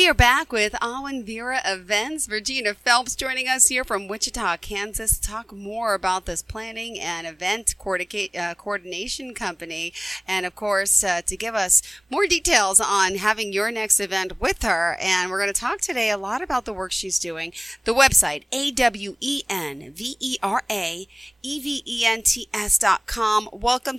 We are back with Awen Vera Events. Regina Phelps joining us here from Wichita, Kansas, to talk more about this planning and event uh, coordination company. And of course, uh, to give us more details on having your next event with her. And we're going to talk today a lot about the work she's doing. The website, A-W-E-N-V-E-R-A-E-V-E-N-T-S dot com. Welcome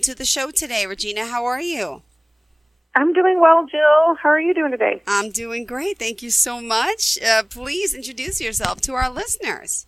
to the show today, Regina. How are you? I'm doing well, Jill. How are you doing today? I'm doing great. Thank you so much. Uh, please introduce yourself to our listeners.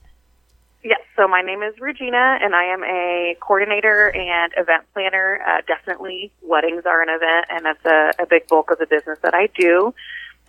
Yes, so my name is Regina, and I am a coordinator and event planner. Uh, definitely, weddings are an event, and that's a, a, big bulk of the business that I do.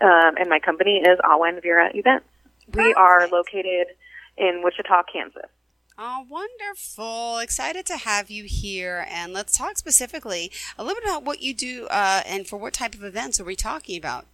Um, and my company is Awen Vera Events. We are located in Wichita, Kansas. Oh, wonderful. Excited to have you here. And let's talk specifically a little bit about what you do uh, and for what type of events are we talking about?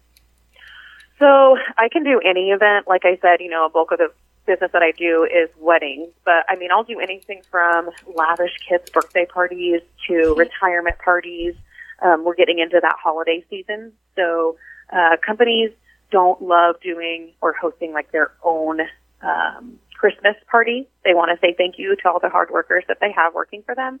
So I can do any event. Like I said, you know, a bulk of the business that I do is weddings. But I mean, I'll do anything from lavish kids' birthday parties to mm-hmm. retirement parties. Um, we're getting into that holiday season. So uh, companies don't love doing or hosting like their own um, Christmas party. They want to say thank you to all the hard workers that they have working for them.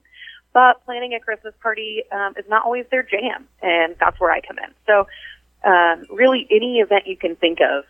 But planning a Christmas party um, is not always their jam, and that's where I come in. So, um, really, any event you can think of,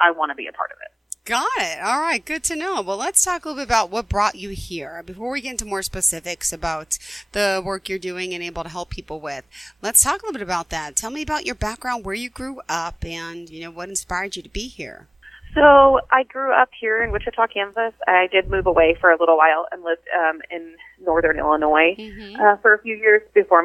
I want to be a part of it. Got it. All right. Good to know. Well, let's talk a little bit about what brought you here. Before we get into more specifics about the work you're doing and able to help people with, let's talk a little bit about that. Tell me about your background, where you grew up, and, you know, what inspired you to be here. So I grew up here in Wichita, Kansas. I did move away for a little while and lived um, in northern Illinois mm-hmm. uh, for a few years before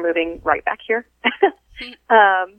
moving right back here. um,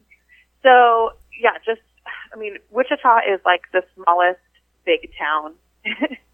so yeah, just I mean, Wichita is like the smallest big town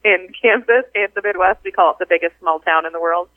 in Kansas and the Midwest. We call it the biggest small town in the world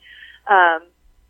um,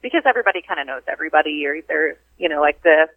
because everybody kind of knows everybody, or there's you know like the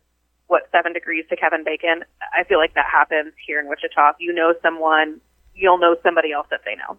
what seven degrees to Kevin Bacon. I feel like that happens here in Wichita. If you know someone, you'll know somebody else that they know.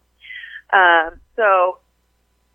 Um, so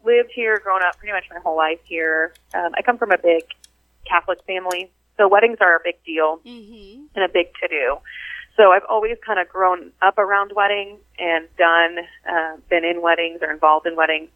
lived here, grown up pretty much my whole life here. Um, I come from a big Catholic family, so weddings are a big deal mm-hmm. and a big to do. So I've always kind of grown up around weddings and done, uh, been in weddings or involved in weddings.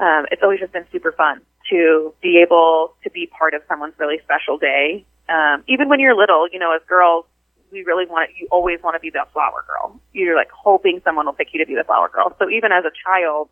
Um, it's always just been super fun to be able to be part of someone's really special day um, even when you're little, you know, as girls, we really want you always want to be the flower girl. You're like hoping someone will pick you to be the flower girl. So even as a child,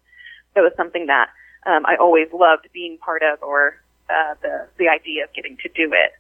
it was something that um, I always loved being part of, or uh, the the idea of getting to do it.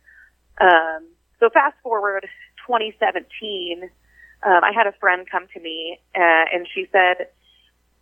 Um, so fast forward 2017, um, I had a friend come to me uh, and she said,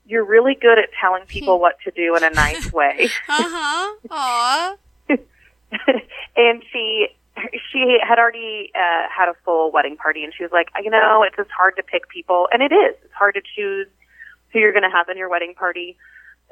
"You're really good at telling people what to do in a nice way." uh huh. Aww. and she she had already uh, had a full wedding party, and she was like, you know, it's just hard to pick people, and it is. It's hard to choose who you're going to have in your wedding party.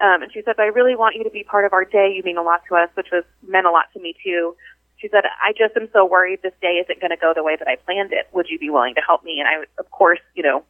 Um, and she said, I really want you to be part of our day. You mean a lot to us, which was meant a lot to me too. She said, I just am so worried this day isn't going to go the way that I planned it. Would you be willing to help me? And I, of course, you know,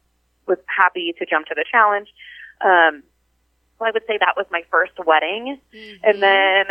was happy to jump to the challenge. Um, so I would say that was my first wedding. Mm-hmm. And then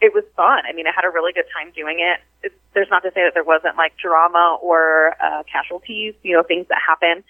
it was fun. I mean, I had a really good time doing it. It's, there's not to say that there wasn't like drama or uh, casualties, you know, things that happen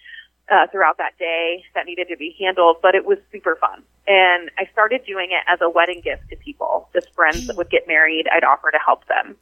uh, throughout that day that needed to be handled, but it was super fun. And I started doing it as a wedding gift to people, just friends that would get married. I'd offer to help them.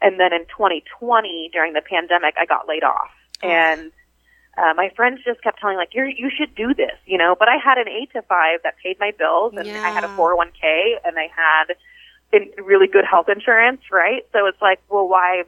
And then in 2020, during the pandemic, I got laid off, oh. and uh, my friends just kept telling like you you should do this, you know. But I had an eight to five that paid my bills, and yeah. I had a 401k, and I had in really good health insurance, right? So it's like, well, why,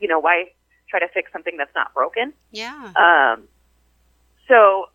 you know, why try to fix something that's not broken? Yeah. Um, so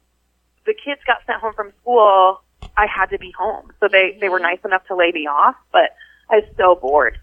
the kids got sent home from school. I had to be home. So they, they were mm-hmm. nice enough to lay me off, but I was so bored.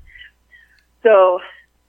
So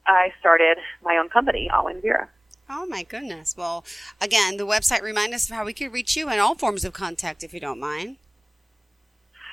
I started my own company, Awen Vera. Oh my goodness. Well, again, the website remind us of how we could reach you and all forms of contact if you don't mind.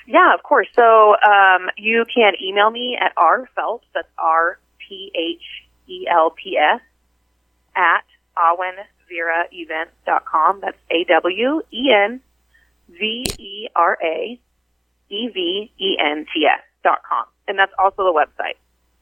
Yeah, of course. So um, you can email me at rphelps, that's R-P-H-E-L-P-S, at awenveraevents.com. That's A-W-E-N-V-E-R-A-E-V-E-N-T-S dot com, and that's also the website.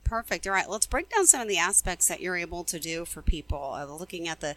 Perfect. All right, let's break down some of the aspects that you're able to do for people. Uh, looking at the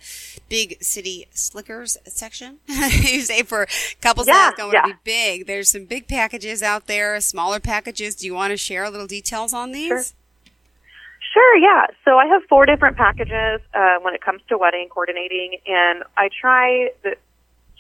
big city slickers section, you say for couples yeah, that's going yeah. to be big. There's some big packages out there, smaller packages. Do you want to share a little details on these? Sure. Sure, yeah. So I have four different packages uh, when it comes to wedding coordinating, and I try the,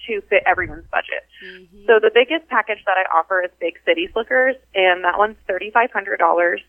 to fit everyone's budget. Mm-hmm. So the biggest package that I offer is Big City Slickers, and that one's thirty five hundred dollars.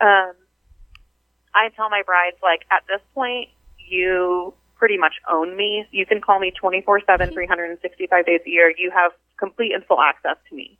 Um, I tell my brides like at this point you pretty much own me. You can call me 24/7 mm-hmm. 365 days a year. You have complete and full access to me.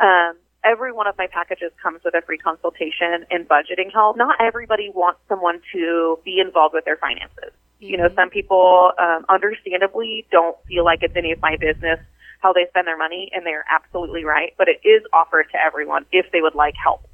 Um, every one of my packages comes with a free consultation and budgeting help. Not everybody wants someone to be involved with their finances. Mm-hmm. You know, some people um, understandably don't feel like it's any of my business how they spend their money, and they're absolutely right. But it is offered to everyone if they would like help.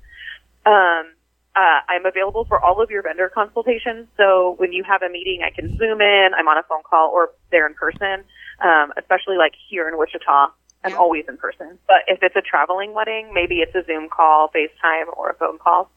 Um, uh, I'm available for all of your vendor consultations. So when you have a meeting, I can zoom in. I'm on a phone call or there in person. Um, especially like here in Wichita, I'm yeah. always in person. But if it's a traveling wedding, maybe it's a Zoom call, FaceTime, or a phone call.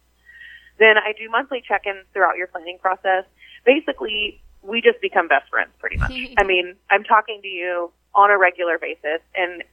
Then I do monthly check-ins throughout your planning process. Basically, we just become best friends pretty much. I mean, I'm talking to you on a regular basis. And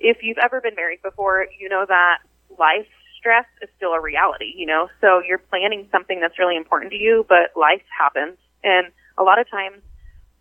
if you've ever been married before, you know that life stress is still a reality, you know? So you're planning something that's really important to you, but life happens. And a lot of times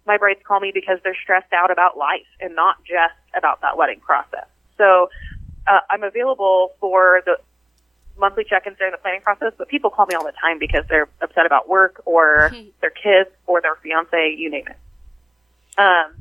my brides call me because they're stressed out about life and not just about that wedding process. So uh, I'm available for the monthly check-ins during the planning process, but people call me all the time because they're upset about work or their kids or their fiance, you name it. Um,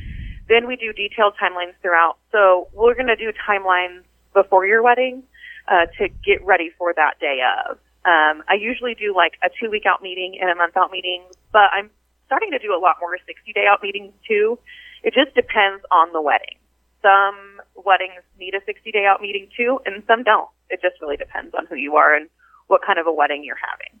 then we do detailed timelines throughout. So we're going to do timelines before your wedding uh, to get ready for that day of. Um, I usually do like a two week out meeting and a month out meeting, but I'm starting to do a lot more 60 day out meetings too. It just depends on the wedding. Some weddings need a 60 day out meeting too, and some don't. It just really depends on who you are and what kind of a wedding you're having.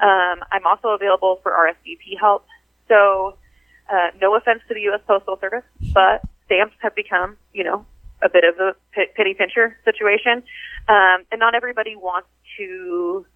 Um, I'm also available for RSVP help. So, uh, no offense to the U.S. Postal Service, but stamps have become, you know, a bit of a penny pincher situation. Um, and not everybody wants to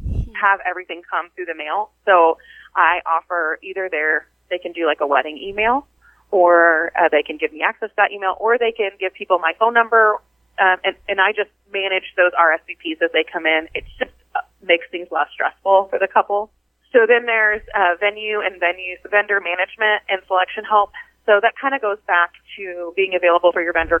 have everything come through the mail. So I offer either their, they can do like a wedding email or uh, they can give me access to that email or they can give people my phone number. Um, and, and I just manage those RSVPs as they come in. It just uh, makes things less stressful for the couple. So then there's uh, venue and venue vendor management and selection help. So that kind of goes back to being available for your vendor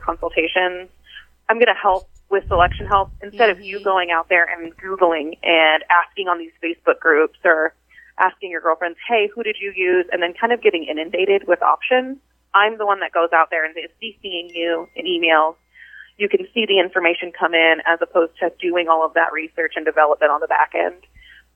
consultations. I'm going to help with selection help instead mm-hmm. of you mm-hmm. going out there and Googling and asking on these Facebook groups or asking your girlfriends, hey, who did you use? And then kind of getting inundated with options. I'm the one that goes out there and is CCing you in emails. You can see the information come in as opposed to doing all of that research and development on the back end.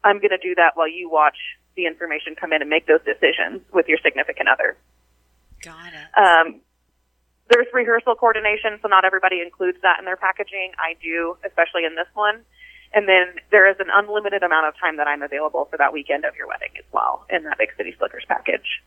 I'm going to do that while you watch the information come in and make those decisions with your significant other. Got it. Um, there's rehearsal coordination, so not everybody includes that in their packaging. I do, especially in this one. And then there is an unlimited amount of time that I'm available for that weekend of your wedding as well in that Big City Slickers package.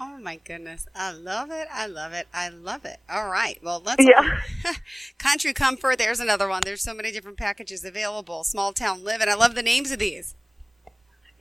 Oh my goodness. I love it. I love it. I love it. All right. Well, let's. Yeah. Country Comfort. There's another one. There's so many different packages available. Small Town Living. I love the names of these.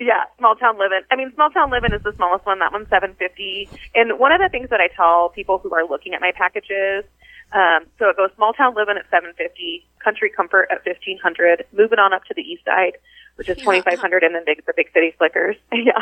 Yeah, small town living. I mean, small town living is the smallest one. That one's seven fifty. And one of the things that I tell people who are looking at my packages, um, so it goes small town living at seven fifty, country comfort at fifteen hundred, moving on up to the east side, which is twenty five hundred, and then big the big city slickers. yeah.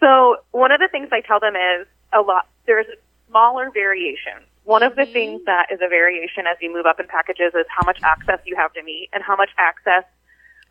So one of the things I tell them is a lot. There's smaller variations. One of the mm-hmm. things that is a variation as you move up in packages is how much access you have to me and how much access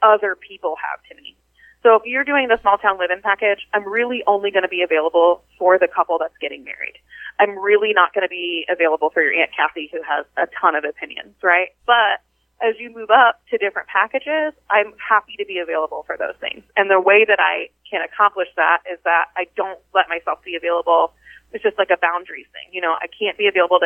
other people have to me. So if you're doing the small town live-in package, I'm really only going to be available for the couple that's getting married. I'm really not going to be available for your Aunt Kathy who has a ton of opinions, right? But as you move up to different packages, I'm happy to be available for those things. And the way that I can accomplish that is that I don't let myself be available. It's just like a boundaries thing. You know, I can't be available to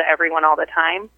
everyone all the time.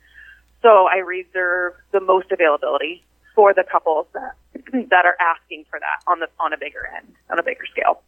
So I reserve the most availability for the couples that that are asking for that on the on a bigger end, on a bigger scale.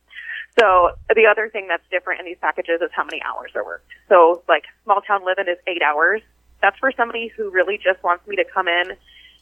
So the other thing that's different in these packages is how many hours are worked. So like small town living is eight hours. That's for somebody who really just wants me to come in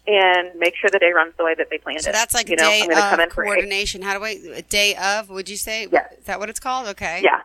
and make sure the day runs the way that they planned So it. that's like you a know, day of come in for coordination. How do I? A day of? Would you say? Yeah. Is that what it's called? Okay. Yeah.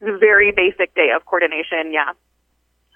It's a very basic day of coordination. Yeah.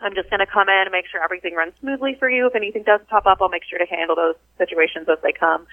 I'm just going to come in and make sure everything runs smoothly for you. If anything does pop up, I'll make sure to handle those situations as they come.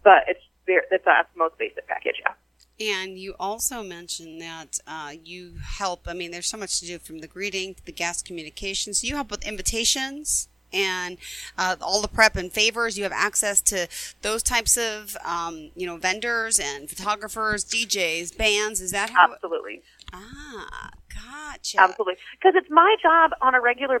But it's it's a most basic package. Yeah. And you also mentioned that uh, you help. I mean, there's so much to do from the greeting to the guest communications. You help with invitations and uh, all the prep and favors. You have access to those types of, um, you know, vendors and photographers, DJs, bands. Is that how? Absolutely. Ah, gotcha. Absolutely. Because it's my job on a regular.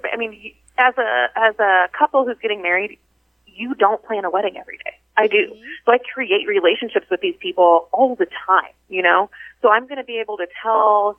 I mean, as a as a couple who's getting married, you don't plan a wedding every day. I do. So I create relationships with these people all the time. You know, so I'm going to be able to tell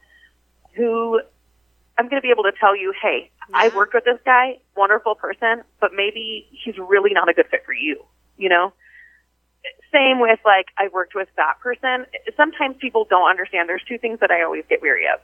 who. I'm going to be able to tell you, hey, I Yeah. worked with this guy, wonderful person, but maybe he's really not a good fit for you. You know, same with like I worked with that person. Sometimes people don't understand. There's two things that I always get weary of.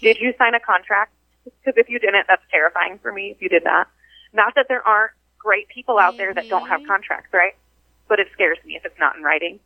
Did you sign a contract? Because if you didn't, that's terrifying for me if you did that. Not that there aren't great people out there that don't have contracts, right? But it scares me if it's not in writing.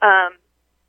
Um,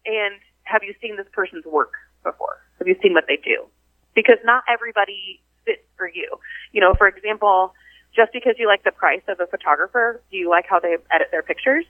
and have you seen this person's work before? Have you seen what they do? Because not everybody fits for you. You know, for example, just because you like the price of a photographer, do you like how they edit their pictures?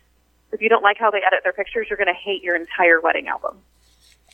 If you don't like how they edit their pictures, you're going to hate your entire wedding album.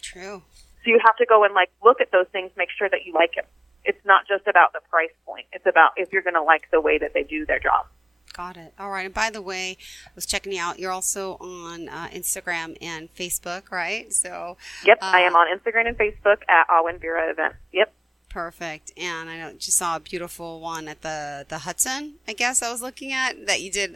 True. So you have to go and like look at those things, make sure that you like it. It's not just about the price point. It's about if you're going to like the way that they do their job. Got it. All right. And by the way, I was checking you out. You're also on uh, Instagram and Facebook, right? So Yep, I am Uh, on Instagram and Facebook at Awen Vera Events. Yep. Perfect. And I know just saw a beautiful one at the the Hudson. I guess I was looking at that you did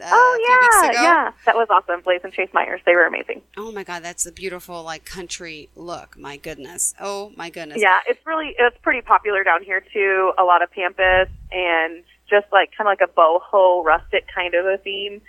uh, oh a few weeks yeah, ago. yeah, that was awesome. Blaze and Chase Myers, they were amazing. Oh my God, that's a beautiful like country look. My goodness. Oh my goodness. Yeah, it's really it's pretty popular down here too. A lot of pampas and just like kind of like a boho rustic kind of a theme.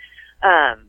Um,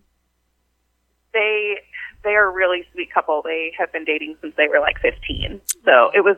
they they are a really sweet couple. They have been dating since they were like 15, so it was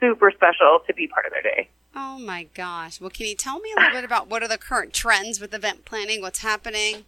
super special to be part of their day. Oh my gosh. Well, can you tell me a little bit about what are the current trends with event planning? What's happening?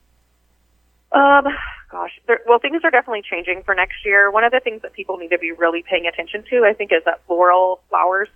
Um, gosh, there, well, things are definitely changing for next year. One of the things that people need to be really paying attention to, I think, is that floral flowers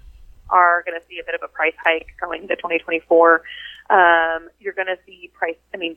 are going to see a bit of a price hike going into 2024. Um, you're going to see price. I mean,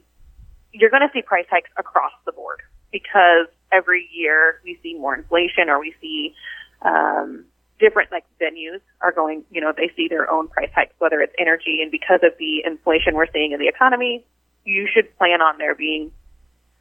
you're going to see price hikes across the board because every year we see more inflation or we see um, different like venues are going. You know, they see their own price hikes, whether it's energy, and because of the inflation we're seeing in the economy, you should plan on there being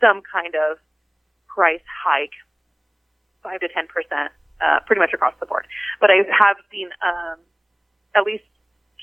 some kind of price hike, five to ten percent, uh, pretty much across the board. But I have seen, um, at least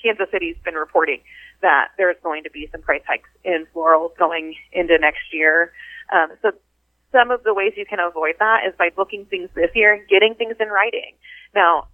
Kansas City's been reporting that there's going to be some price hikes in florals going into next year. Um, so some of the ways you can avoid that is by booking things this year getting things in writing. Now,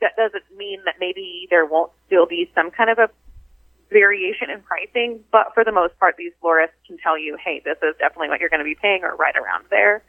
that doesn't mean that maybe there won't still be some kind of a variation in pricing, but for the most part, these florists can tell you, hey, this is definitely what you're going to be paying or right around there.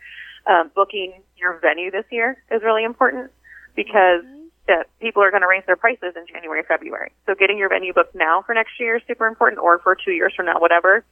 Um, booking your venue this year is really important because uh, people are going to raise their prices in January, February. So getting your venue booked now for next year is super important or for two years from now, whatever,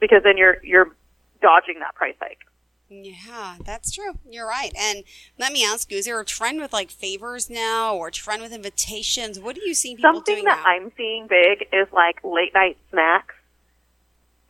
because then you're, you're dodging that price hike. Yeah, that's true. You're right. And let me ask you, is there a trend with like favors now or a trend with invitations? What are you seeing people Something doing that now? I'm seeing big is like late night snacks.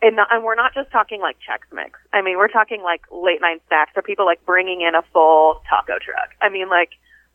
And, not, and we're not just talking like Chex Mix. I mean, we're talking like late night snacks or people like bringing in a full taco truck. I mean, like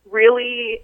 really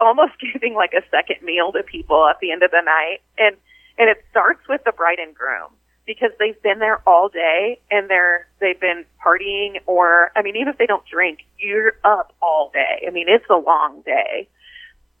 almost giving like a second meal to people at the end of the night. And, and it starts with the bride and groom because they've been there all day and they're, they've been partying or, I mean, even if they don't drink, you're up all day. I mean, it's a long day.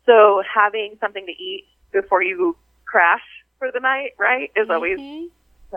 So having something to eat before you crash for the night, right, is always, Mhm.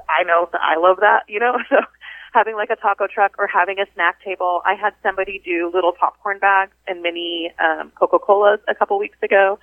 I know that I love that, you know, so having like a taco truck or having a snack table. I had somebody do little popcorn bags and mini um, Coca-Colas a couple weeks ago.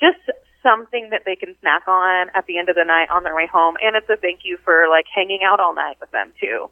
Just something that they can snack on at the end of the night on their way home. And it's a thank you for like hanging out all night with them too.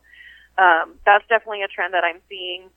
Um, that's definitely a trend that I'm seeing.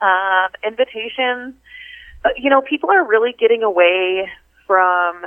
Um, invitations, uh, you know, people are really getting away from.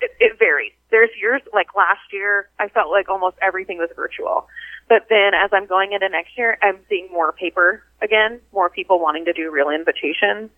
It, it varies there's years like last year, I felt like almost everything was virtual. But then as I'm going into next year, I'm seeing more paper again, more people wanting to do real invitations.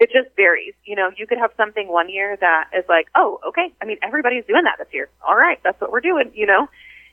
It just varies. You know, you could have something one year that is like, oh, okay. I mean, everybody's doing that this year. All right, that's what we're doing. You know,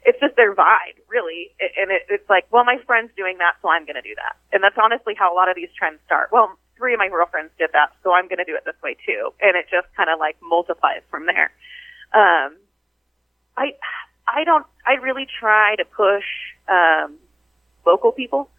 it's just their vibe, really. And it, it's like, well, my friend's doing that, so I'm going to do that. And that's honestly how a lot of these trends start. Well, three of my girlfriends did that, so I'm going to do it this way too. And it just kind of like multiplies from there. Um, I, I don't, I really try to push, um, local people.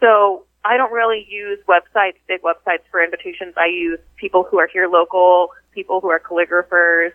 So I don't really use websites, big websites for invitations. I use people who are here local, people who are calligraphers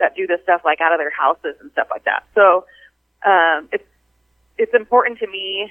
that do this stuff like out of their houses and stuff like that. So, um, it's, it's important to me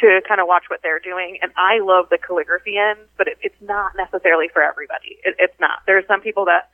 to kind of watch what they're doing. And I love the calligraphy end, but it, it's not necessarily for everybody. It, it's not. There are some people that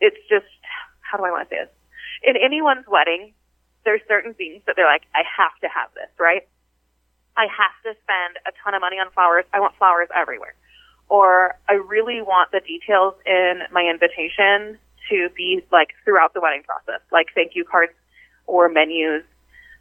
it's just, how do I want to say this? In anyone's wedding, there's certain things that they're like, I have to have this, right? I have to spend a ton of money on flowers. I want flowers everywhere. Or I really want the details in my invitation to be like throughout the wedding process, like thank you cards or menus,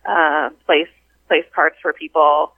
uh, place place cards for people.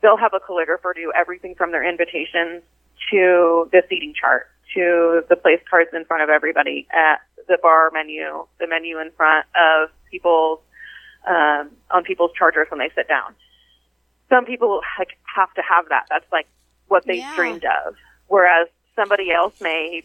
They'll have a calligrapher do everything from their invitations to the seating chart to the place cards in front of everybody at the bar menu, the menu in front of people's um, on people's chargers when they sit down. Some people like have to have that. That's like what they yeah. dreamed of. Whereas somebody else may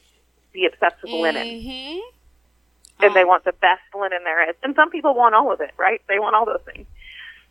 be obsessed with mm-hmm. linen. And they want the best linen there is. And some people want all of it, right? They want all those things.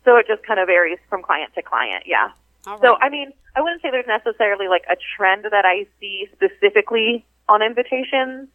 So it just kind of varies from client to client. Yeah. Right. So, I mean, I wouldn't say there's necessarily like a trend that I see specifically on invitations,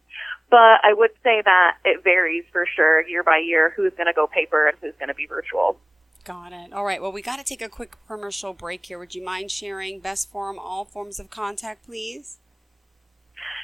but I would say that it varies for sure year by year who's going to go paper and who's going to be virtual. Got it. All right. Well, we got to take a quick commercial break here. Would you mind sharing best form, all forms of contact, please?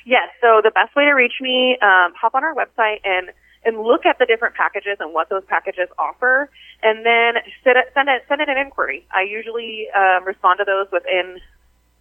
Yes. So the best way to reach me, um, hop on our website and and look at the different packages and what those packages offer, and then send it, send it, send it an inquiry. I usually um, respond to those within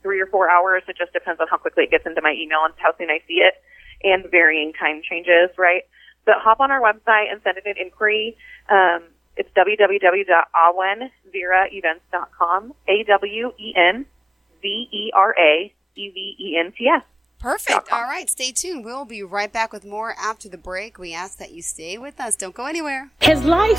three or four hours. It just depends on how quickly it gets into my email and how soon I see it, and varying time changes, right? But hop on our website and send it an inquiry. Um, it's www.awenveraevents.com, A-W-E-N-V-E-R-A-E-V-E-N-T-S. Perfect. All right, stay tuned. We'll be right back with more after the break. We ask that you stay with us. Don't go anywhere. Has life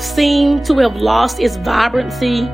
seemed to have lost its vibrancy?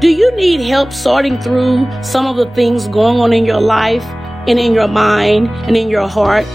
Do you need help sorting through some of the things going on in your life and in your mind and in your heart?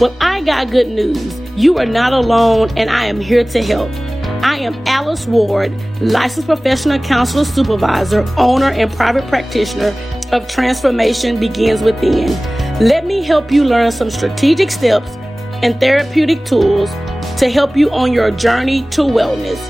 Well, I got good news. You are not alone, and I am here to help. I am Alice Ward, licensed professional counselor supervisor, owner, and private practitioner of Transformation Begins Within. Let me help you learn some strategic steps and therapeutic tools to help you on your journey to wellness.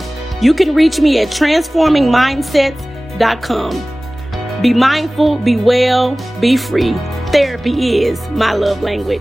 You can reach me at transformingmindsets.com. Be mindful, be well, be free. Therapy is my love language.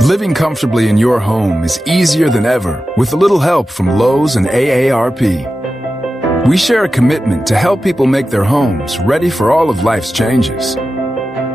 Living comfortably in your home is easier than ever with a little help from Lowe's and AARP. We share a commitment to help people make their homes ready for all of life's changes.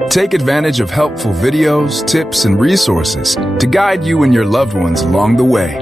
Take advantage of helpful videos, tips, and resources to guide you and your loved ones along the way.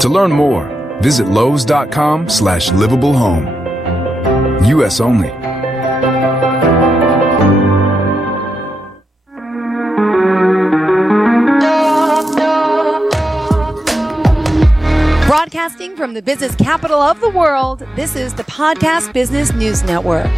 To learn more, visit lowes.com slash livable home. U.S. only. Broadcasting from the business capital of the world, this is the Podcast Business News Network.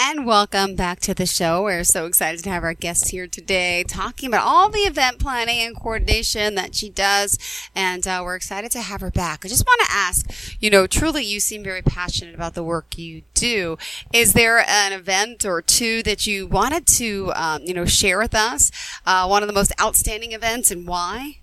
and welcome back to the show. We're so excited to have our guest here today talking about all the event planning and coordination that she does. And uh, we're excited to have her back. I just want to ask, you know, truly you seem very passionate about the work you do. Is there an event or two that you wanted to, um, you know, share with us? Uh, one of the most outstanding events and why?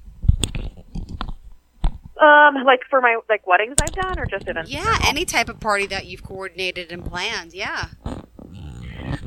Um, like for my like weddings I've done, or just events. Yeah, any type of party that you've coordinated and planned. Yeah.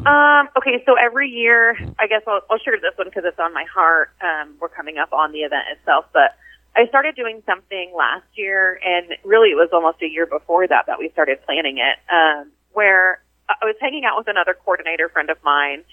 Um, okay, so every year, I guess I'll, I'll share this one because it's on my heart. Um, we're coming up on the event itself, but I started doing something last year, and really it was almost a year before that that we started planning it. Um, where I was hanging out with another coordinator friend of mine,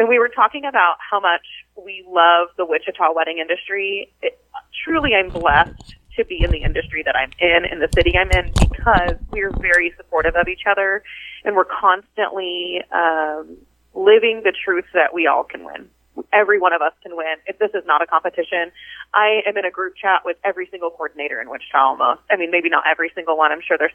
and we were talking about how much we love the Wichita wedding industry. It, truly, I'm blessed to be in the industry that I'm in, in the city I'm in, because we're very supportive of each other, and we're constantly um, living the truth that we all can win. Every one of us can win. If this is not a competition, I am in a group chat with every single coordinator in Wichita almost. I mean, maybe not every single one. I'm sure there's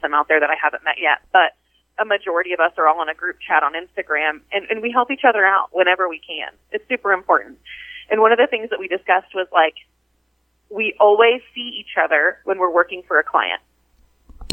some out there that I haven't met yet, but a majority of us are all on a group chat on Instagram and, and we help each other out whenever we can. It's super important. And one of the things that we discussed was like, we always see each other when we're working for a client.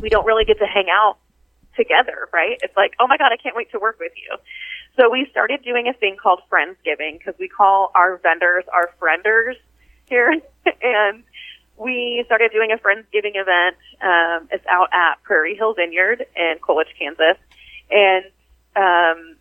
We don't really get to hang out together, right? It's like, oh my God, I can't wait to work with you. So we started doing a thing called Friendsgiving because we call our vendors our frienders here. and we started doing a Friendsgiving event. Um, it's out at Prairie Hill Vineyard in Colwich, Kansas. And um,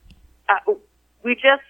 uh, we just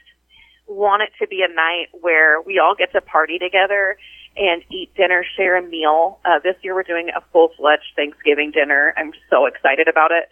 want it to be a night where we all get to party together and eat dinner, share a meal. Uh, this year we're doing a full-fledged Thanksgiving dinner. I'm so excited about it.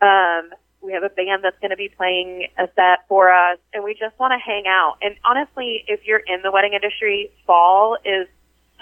Um, we have a band that's going to be playing a set for us, and we just want to hang out. And honestly, if you're in the wedding industry, fall is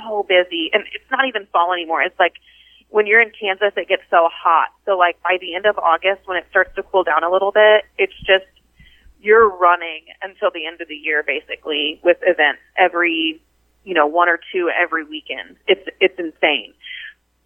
so busy, and it's not even fall anymore. It's like when you're in Kansas, it gets so hot. So like by the end of August, when it starts to cool down a little bit, it's just you're running until the end of the year, basically, with events every, you know, one or two every weekend. It's it's insane.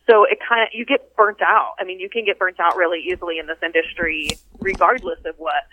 So it kind of you get burnt out. I mean, you can get burnt out really easily in this industry, regardless of what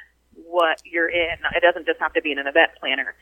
what you're in. It doesn't just have to be in an event planner.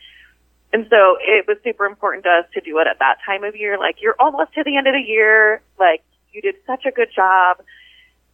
And so it was super important to us to do it at that time of year. Like you're almost to the end of the year. Like you did such a good job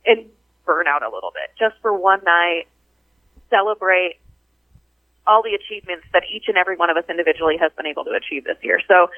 and burn out a little bit just for one night. Celebrate all the achievements that each and every one of us individually has been able to achieve this year. So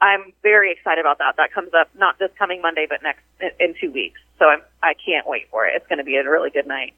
I'm very excited about that. That comes up not this coming Monday, but next in two weeks. So I'm, I can't wait for it. It's going to be a really good night.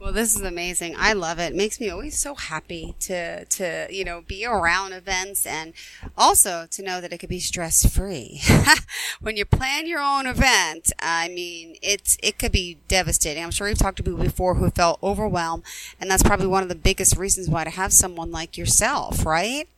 Well, this is amazing. I love it. it. Makes me always so happy to to you know be around events and also to know that it could be stress free. when you plan your own event, I mean, it's it could be devastating. I'm sure you've talked to people before who felt overwhelmed, and that's probably one of the biggest reasons why to have someone like yourself, right?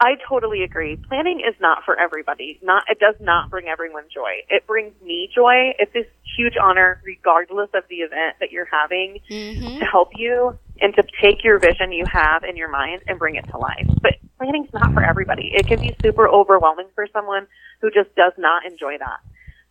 I totally agree. Planning is not for everybody. Not it does not bring everyone joy. It brings me joy. It's this huge honor, regardless of the event that you're having, mm-hmm. to help you and to take your vision you have in your mind and bring it to life. But planning's not for everybody. It can be super overwhelming for someone who just does not enjoy that.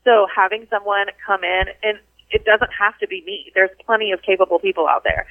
So having someone come in and it doesn't have to be me. There's plenty of capable people out there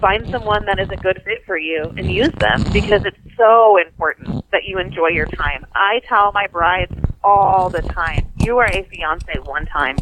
find someone that is a good fit for you and use them because it's so important that you enjoy your time. I tell my brides all the time, you are a fiance one time.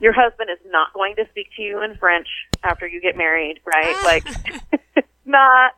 Your husband is not going to speak to you in French after you get married, right? like, it's not,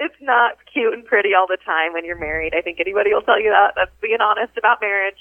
it's not cute and pretty all the time when you're married. I think anybody will tell you that. That's being honest about marriage.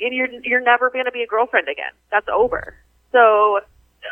And you're, you're never going to be a girlfriend again. That's over. So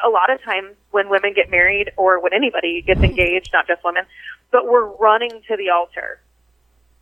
a lot of times when women get married or when anybody gets mm-hmm. engaged, not just women, but we're running to the altar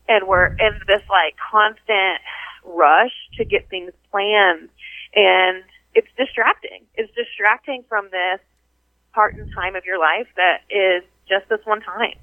and we're in this like constant rush to get things planned and it's distracting. It's distracting from this part and time of your life that is just this one time.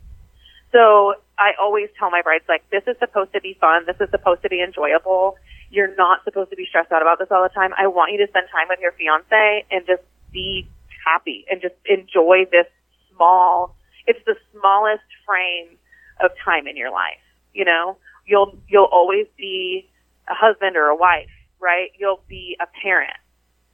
So I always tell my brides like this is supposed to be fun. This is supposed to be enjoyable. You're not supposed to be stressed out about this all the time. I want you to spend time with your fiance and just be happy and just enjoy this small, it's the smallest frame of time in your life. You know, you'll, you'll always be a husband or a wife, right? You'll be a parent.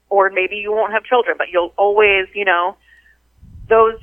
or maybe you won't have children, but you'll always, you know, those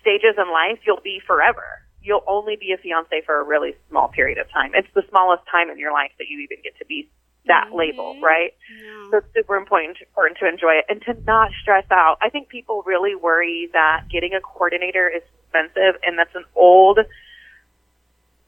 stages in life, you'll be forever. You'll only be a fiance for a really small period of time. It's the smallest time in your life that you even get to be that mm-hmm. label, right? Yeah. So it's super important, important to enjoy it and to not stress out. I think people really worry that getting a coordinator is expensive, and that's an old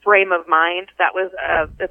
frame of mind. That was, uh,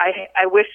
I, I wish,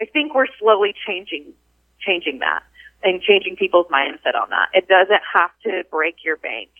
I think we're slowly changing, changing that and changing people's mindset on that. It doesn't have to break your bank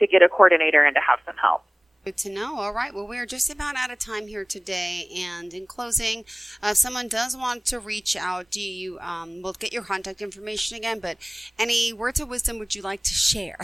to get a coordinator and to have some help. Good to know. All right. Well, we're just about out of time here today. And in closing, uh, if someone does want to reach out, do you, um, we'll get your contact information again, but any words of wisdom would you like to share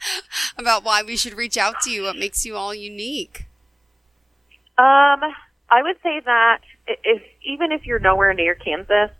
about why we should reach out to you? What makes you all unique? Um, I would say that if, even if you're nowhere near Kansas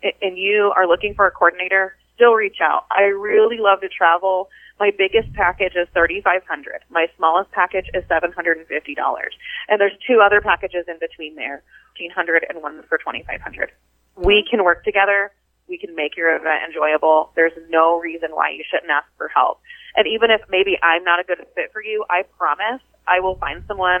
and you are looking for a coordinator, still reach out. I really love to travel. My biggest package is thirty five hundred. My smallest package is seven hundred and there's two other packages in between there, fifteen hundred and one for twenty five hundred. We can work together. We can make your event enjoyable. There's no reason why you shouldn't ask for help. And even if maybe I'm not a good fit for you, I promise I will find someone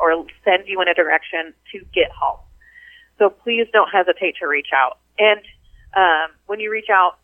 or send you in a direction to get help. So please don't hesitate to reach out. And um, when you reach out,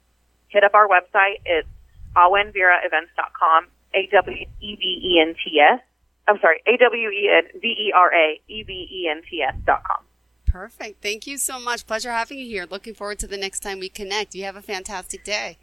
hit up our website. It's awenveraevents.com, A-W-E-V-E-N-T-S. I'm sorry, A-W-E-N-V-E-R-A-E-V-E-N-T-S dot com. Perfect. Thank you so much. Pleasure having you here. Looking forward to the next time we connect. You have a fantastic day.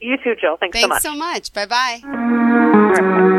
You too, Jill. Thanks, Thanks so much. Thanks so much. Bye bye.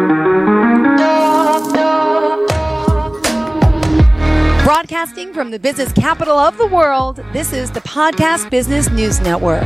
Broadcasting from the business capital of the world, this is the Podcast Business News Network.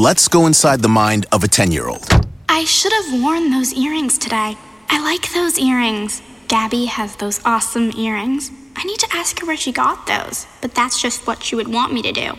Let's go inside the mind of a 10 year old. I should have worn those earrings today. I like those earrings. Gabby has those awesome earrings. I need to ask her where she got those, but that's just what she would want me to do.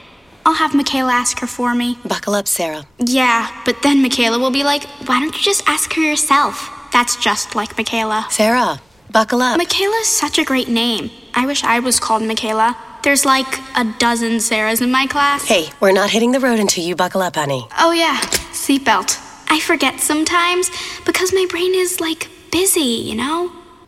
I'll have Michaela ask her for me. Buckle up, Sarah. Yeah, but then Michaela will be like, why don't you just ask her yourself? That's just like Michaela. Sarah, buckle up. Michaela's such a great name. I wish I was called Michaela. There's like a dozen Sarahs in my class. Hey, we're not hitting the road until you buckle up, honey. Oh, yeah, seatbelt. I forget sometimes because my brain is like busy, you know?